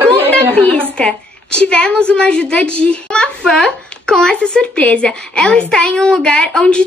Segunda pista. Tivemos uma ajuda de uma fã com essa surpresa. Ela É. está em um lugar onde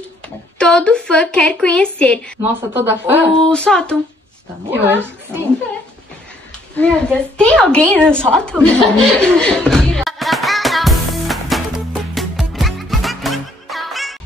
todo fã quer conhecer. Nossa, toda fã? O sótão. Eu acho que sim. Meu Deus, tem alguém no sótão?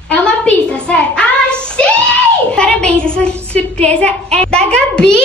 É uma pista, sério? Ah, sim! Parabéns, essa surpresa é da Gabi!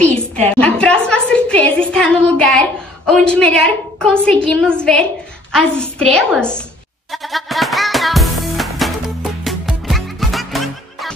Pista. A próxima surpresa está no lugar onde melhor conseguimos ver as estrelas?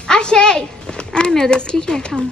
Achei! Ai, meu Deus, o que, que é? Calma.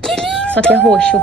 Que lindo! Só que é roxo.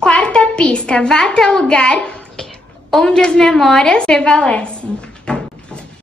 Quarta pista. Vá até o lugar onde as memórias prevalecem.